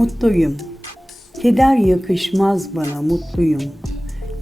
Mutluyum. Keder yakışmaz bana mutluyum.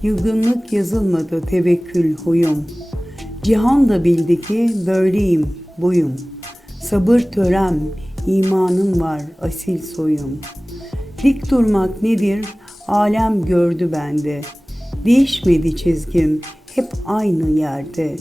Yılgınlık yazılmadı tevekkül huyum. Cihan da bildi ki böyleyim buyum. Sabır törem, imanım var asil soyum. Dik durmak nedir? Alem gördü bende. Değişmedi çizgim, hep aynı yerde.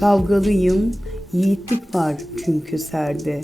Kavgalıyım, yiğitlik var çünkü serde.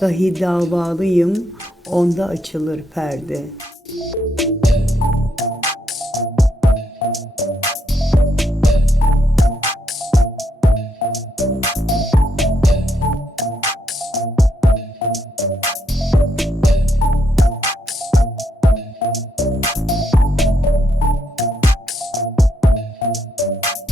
Dahi davalıyım, Onda açılır perde. Müzik